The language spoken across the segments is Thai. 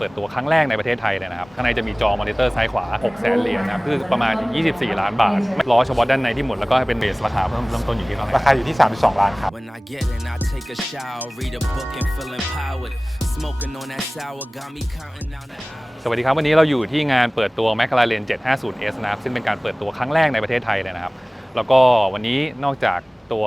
เปิดตัวครั้งแรกในประเทศไทยเลยนะครับ ข้างในจะมีจอมอนิเตอร์ซ้ายขวา6 0 0 0 0เหรียญนะครับคือประมาณ 24 ล้านบาทล้อเฉพาะด้านในที่หมุนแล้วก็ให้เป็นเบสราคาเพิ่มเริ่มต้นอยู่ที่เท่าไหร่ราคาอยู่ที่ 32 ล้านครับ When I get in, I take a shower, read a book, and feel empowered. Smoking on that sour got me counting down the hours. สวัสดีครับ วันนี้เราอยู่ที่งานเปิดตัว McLaren 750S นะครับ ซึ่งเป็นการเปิดตัวครั้งแรกในประเทศไทยเลยนะครับ แล้วก็วันนี้นอกจากตัว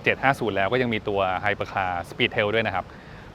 750 แล้วก็ยังมีตัว Hypercar Speedtail ด้วยนะครับ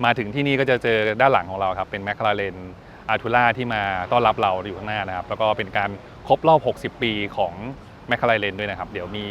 มาถึงที่นี่ก็จะเจอด้านหลังของเราครับเป็น McLaren Artura ที่มาต้อนรับเราอยู่ข้างหน้านะครับ แล้วก็เป็นการครบรอบ 60 ปีของ McLaren ด้วยนะครับ เดี๋ยวมี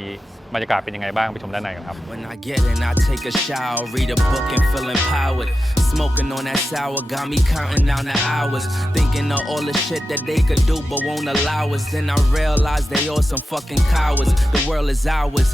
บรรยากาศเป็นยังไงบ้างไปชมด้านในกันครับ When I get in, I take a shower, read a book, and feel empowered. Smoking on that sour got me counting down the hours. Thinking of all the shit that they could do but won't allow us. Then I realized they all some fucking cowards. The world is ours.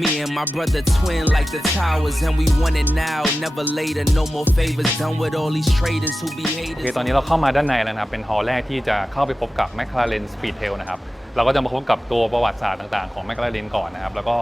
Me and my brother twin like the towers, and we want it now, never later. No more favors done with all these traitors who be โอเค haters. ตอนนี้เราเข้ามาด้านในแล้วนะครับ เป็นฮอลล์แรกที่จะเข้าไปพบกับ McLaren Speedtail นะครับ เราก็จะมาพบกับตัวประวัติศาสตร์ต่างๆของ McLaren ก่อนนะครับ แล้วก็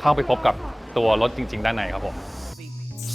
เข้าไปพบกับตัวรถจริง ๆ ด้านในครับผม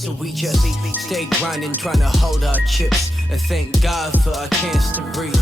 So we just stay grinding, trying to hold our chips, and thank God for a chance to breathe.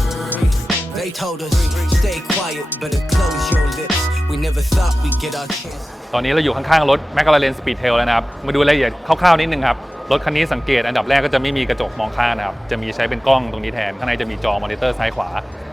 They told us, stay quiet, better close your lips. We never thought we'd get our chance. ตอนนี้เราอยู่ข้างๆรถ McLaren Speedtail แล้วนะครับ มาดูรายละเอียดคร่าวๆนิดนึงครับ รถคันนี้สังเกตอันดับแรกก็จะไม่มีกระจกมองข้างนะครับ จะมีใช้เป็นกล้องตรงนี้แทน ข้างในจะมีจอมอนิเตอร์ซ้ายขวา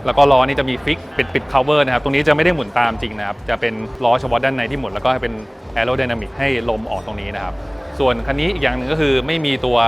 แล้วก็ล้อนี่จะมีฟิกปิดปิด cover นะครับ ตรงนี้จะไม่ได้หมุนตามจริงนะครับ จะเป็นล้อเฉพาะด้านในที่หมุน แล้วก็ให้เป็น aerodynamic ให้ลมออกตรงนี้นะครับ ส่วนคันนี้อีกอย่างหนึ่งก็คือไม่มีตัว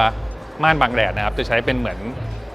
ม่านบังแดดนะครับ จะใช้เป็นเหมือน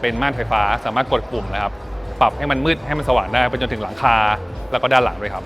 เป็นม่านไฟฟ้า สามารถกดปุ่มนะครับ ปรับให้มันมืดให้มันสว่างได้ไปจนถึงหลังคา แล้วก็ด้านหลังด้วยครับ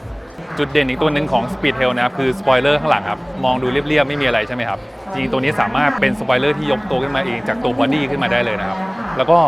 จุดเด่นอีกตัวหนึ่งของ Speedtail นะครับคือสปอยเลอร์ข้างหลังครับมองดูเรียบๆไม่มีอะไรใช่ไหมครับจริงๆตัวนี้สามารถเป็นสปอยเลอร์ที่ยกตัวขึ้นมาเองจากตัวบอดี้ขึ้นมาได้เลยนะครับแล้วก็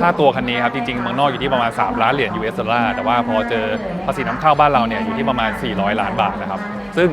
ค่าตัวคันนี้ครับจริงๆเมืองนอกอยู่ที่ประมาณ 3 ล้านเหรียญ US ดอลลาร์แต่ว่าพอเจอภาษีน้ำเข้าบ้านเราเนี่ยอยู่ที่ประมาณ 400 ล้านบาทนะครับ ซึ่ง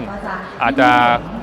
อาจจะ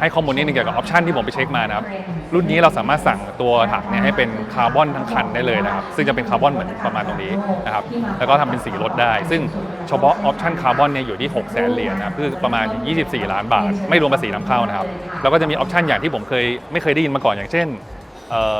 ให้ข้อมูลนิดนึงเกี่ยวกับออปชันที่ผมไปเช็คมานะครับ รุ่นนี้เราสามารถสั่งตัวถังเนี่ยให้เป็นคาร์บอนทั้งคันได้เลยนะครับ ซึ่งจะเป็นคาร์บอนเหมือนประมาณตรงนี้นะครับ แล้วก็ทำเป็นสีรถได้ ซึ่งเฉพาะออปชันคาร์บอนเนี่ยอยู่ที่ 6 0 0 0 0เหรียญนะคือประมาณ 24 ล้านบาท ไม่รวมภาษีนำเข้านะครับ แล้วก็จะมีออปชันอย่างที่ผมเคยไม่เคยได้ยินมาก่อนอย่างเช่น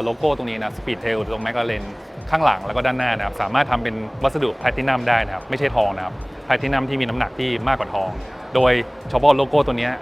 โลโก้ตรงนี้นะ Speedtail ตรงแม c ลาเรนข้างหลังแล้วก็ด้านหน้านะครับ สามารถทำเป็นวัสดุแพลตินัมได้นะครับ ไม่ใช่ทองนะครับแพลตินัมที่มีน้ำหนักที่มากกว่าทอง โดยเฉพาะโลโก้ตัวเนี้ย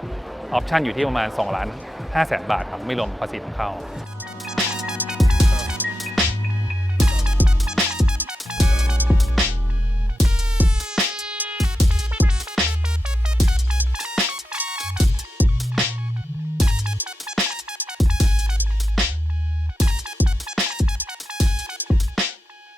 ออปชันอยู่ที่ประมาณ2ล้าน5แสนบาทครับไม่รวมภาษีนำเข้า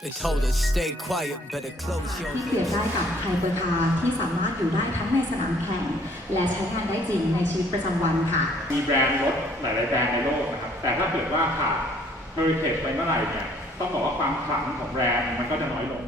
They told us, stay quiet, better close your ที่เปรียบ lips. ได้กับไฮเปอร์คาร์ที่ สามารถอยู่ได้ทั้งในสนามแข่ง และใช้งานได้จริงในชีวิตประจำวันค่ะ มีแบรนด์รถหลายๆแบรนด์ในโลกนะครับ แต่ถ้าเกิดว่าขาดเฮอริเทจไปเมื่อไหร่เนี่ย ต้องบอกว่าความขลังของแบรนด์มันก็จะน้อยลง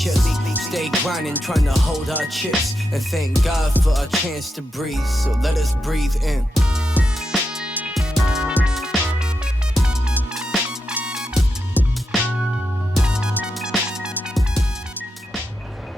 just stay grinding, trying to hold our chips, and thank God for a chance to breathe. So let us breathe in.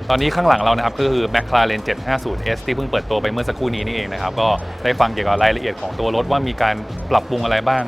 ตอนนี้ข้างหลังเรานะครับก็คือ McLaren 750S ที่เพิ่งเปิดตัวไปเมื่อสักครู่นี้นี่เองนะครับ ก็ได้ฟังเกี่ยวกับรายละเอียดของตัวรถว่ามีการปรับปรุงอะไรบ้าง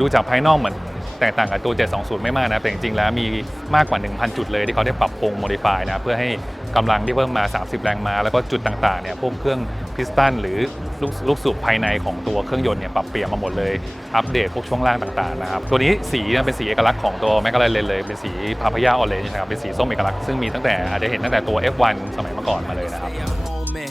ดูจากภายนอกเหมือน แตกต่างกับตัว 720 ไม่มากนะแต่จริงๆ แล้วมีมากกว่า 1,000 จุดเลยที่เขาได้ปรับปรุง modify นะเพื่อให้กำลังที่เพิ่มมา 30 แรงม้าแล้วก็จุดต่างๆเนี่ยพวกเครื่องพิสตันหรือลูกลูกสูบภายในของตัวเครื่องยนต์เนี่ยปรับเปลี่ยนมาหมดเลยอัปเดตพวกช่วงล่างต่างๆนะครับตัวนี้สีเนี่ยเป็นสีเอกลักษณ์ของตัว McLaren เลยเป็นสีพาพยาออเรนจ์นะครับเป็นสีส้มเอกลักษณ์ซึ่งมีตั้งแต่อาจจะเห็นตั้งแต่ตัว F1 สมัยเมื่อก่อนมาเลยนะครับ Stay at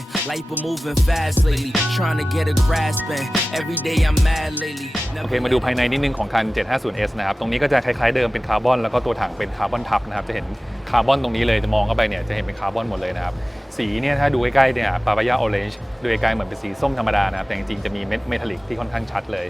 home, man. Life been moving fast lately. Trying to get a grasp, and every day I'm mad lately. โอเคมาดูภายในนิดนึงของคัน 750S นะครับ ตรงนี้ก็จะคล้ายๆเดิมเป็นคาร์บอนแล้วก็ตัวถังเป็นคาร์บอนทับนะครับ จะเห็นคาร์บอนตรงนี้เลย จะมองเข้าไปเนี่ยจะเห็นเป็นคาร์บอนหมดเลยนะครับ สีเนี่ยถ้าดูใกล้ๆเนี่ยปาปายาออเรนจ์ดูใกล้ๆเหมือนเป็นสีส้มธรรมดานะครับ แต่จริงๆจะมีเม็ดเมทัลลิกที่ค่อนข้างชัดเลย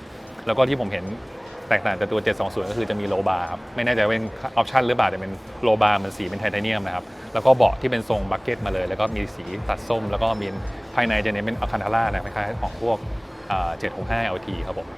แล้วก็ที่ผมเห็น แตกต่างจากตัว 720 ก็คือจะมีโลบาร์ครับ ไม่แน่ใจว่าเป็นออปชันหรือเปล่าแต่เป็นโลบาร์มันสีเป็นไทเทเนียมนะครับ แล้วก็เบาะที่เป็นทรงบักเก็ตมาเลย แล้วก็มีสีตัดส้ม แล้วก็มีภายในจะเน้นเป็นอัลคันทาร่านะคล้ายๆของพวกอ่า765 LT ครับผม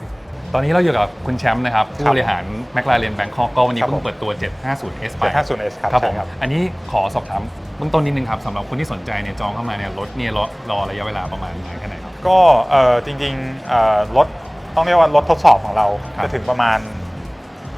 ตอนนี้เราอยู่กับคุณแชมป์นะครับผู้บริหาร McLaren Bangkok ก็วันนี้ครับเพิ่ผมงเปิดตัว 750S ไป 750S ครับครับผมใช่ครับอันนี้ขอสอบถามเบื้องต้นนิดนึงครับสำหรับคนที่สนใจเนี่ยจองเข้ามาเนี่ยรถเนี่ยรอรอระยะเวลาประมาณนานแค่ไหนครับก็เอ่อจริงๆเอ่อรถ ต้องเรียกว่ารถทดสอบของเราครับ จะถึงประมาณ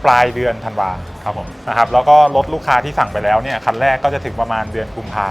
ปลายเดือนธันวาครับผมนะครับแล้วก็รถลูกค้าที่สั่งไปแล้วเนี่ยคันแรกก็จะถึงประมาณเดือนกุมภา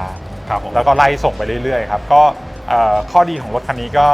ครับผม แล้วก็ไล่ส่งไปเรื่อยๆครับก็เอ่อข้อดีของรถคันนี้ก็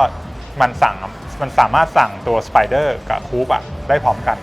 มันสั่งมันสามารถสั่งตัว Spider กับคูปอะได้พร้อมกัน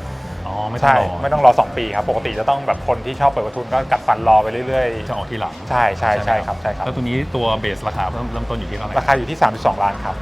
อ๋อไม่ต้องใช่รอไม่ต้องรอ 2 ปีครับ ปกติจะต้องแบบคนที่ชอบเปิดประทุนก็กัดฟันรอไปเรื่อยจะออกทีหลังๆ ใช่ใช่ใช่ไหมครับใช่ครับแล้วตัวนี้ตัวเบสราคาเริ่มเริ่มต้นอยู่ที่เท่าไหร่ราคาอยู่ที่ 32 ล้านครับ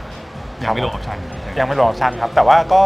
ยังไม่รวมออปชั่น ยังไม่รวมออปชั่นครับ แต่ว่าก็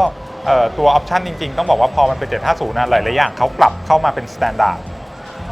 เอ่อตัวออปชั่นจริง ๆ ต้องบอกว่าพอมันเป็น 750นะหลายๆอย่างเขาปรับเข้ามาเป็นสแตนดาร์ด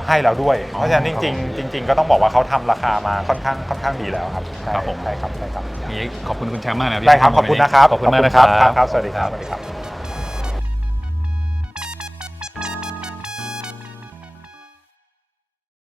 ให้เราด้วย เพราะฉะนั้นจริง ๆ จริง ๆ ก็ต้องบอกว่าเขาทำราคามาค่อนข้างค่อนข้างดีแล้วครับใช่ครับผมใช่ครับใช่ครับนี่ขอบคุณคุณแชมป์มากนะครับที่ได้ครับให้ขอบคุณนะครับขอบคุณมากนะครับครับสวัสดีครับสวัสดีครับ